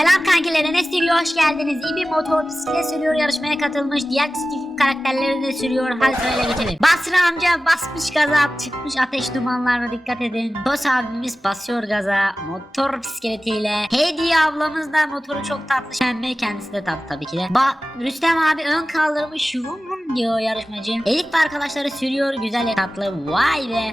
Selam kankiler ne sürüyor hoş geldiniz. İyi bir motor bisiklet sürüyor yarışmaya katılmış. Diğer çizgi karakterleri de sürüyor. Hadi sırayla geçelim. Basri amca basmış gaza çıkmış ateş dumanlarına dikkat edin. Boss abimiz basıyor gaza motor bisikletiyle. Hediye ablamız da motoru çok tatlı. Pembe kendisi de tatlı tabii ki de. Ba Rüstem abi ön kaldırmış vum vum diyor yarışmacı. Elif ve arkadaşları sürüyor güzel tatlı. Vay be.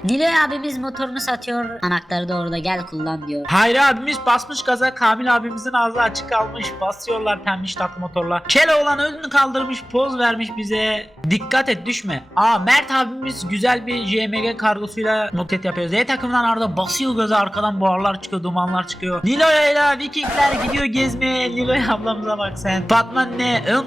Niloy abimiz motorunu satıyor. Anahtarı da orada gel kullan diyor. Hayri abimiz basmış gaza Kamil abimizin ağzı açık kalmış basıyorlar pembiş tatlı motorla. Keloğlan önünü kaldırmış poz vermiş bize dikkat et düşme. Aa Mert abimiz güzel bir JMG kargosuyla motet yapıyor. Z takımdan arada basıyor gaza arkadan buharlar çıkıyor dumanlar çıkıyor. Niloy ile Vikingler gidiyor gezmeye Niloy ablamıza bak sen. Fatma ne ön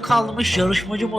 kalmış yarışmacı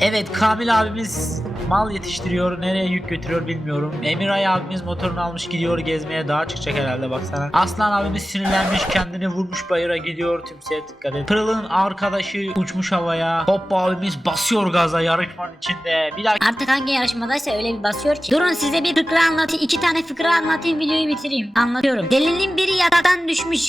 Evet Kamil abimiz mal yetiştiriyor nereye yük götürüyor bilmiyorum. Emiray abimiz motorunu almış gidiyor gezmeye daha çıkacak herhalde baksana. Aslan abimiz sinirlenmiş kendini vurmuş bayıra gidiyor tümseye dikkat et. Pırıl'ın arkadaşı uçmuş havaya. Hoppa abimiz basıyor gaza yarışmanın içinde. Bir dakika. Artık hangi yarışmadaysa öyle bir basıyor ki. Durun size bir fıkra anlatayım. iki tane fıkra anlatayım videoyu bitireyim. Anlatıyorum. Delinin biri yataktan düşmüş.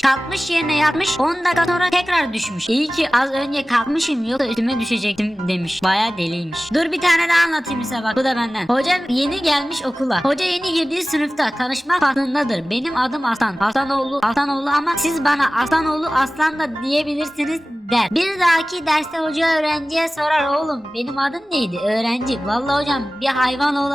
Kalkmış yerine yatmış. 10 dakika sonra tekrar düşmüş. İyi ki az önce kalkmışım yoksa üstüme düşecektim demiş. Baya deliymiş. Dur bir tane daha anlatayım size bak. Bu da benden. Hocam yeni gelmiş okula. Hoca yeni girdiği sınıfta tanışma faslındadır. Benim adım Aslan. Haslanoğlu Haslanoğlu ama siz bana Aslanoğlu Aslan da diyebilirsiniz der. Bir dahaki derste hoca öğrenciye sorar oğlum benim adım neydi? Öğrenci. Vallahi hocam bir hayvan oğlu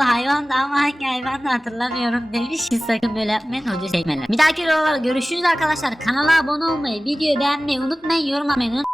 hayvan da ama hangi hayvan da hatırlamıyorum demiş. Siz sakın böyle yapmayın hoca sekmeler. Bir dahaki videolarda görüşürüz arkadaşlar. Kanala abone olmayı, videoyu beğenmeyi unutmayın. Yorum atmayı unutmayın.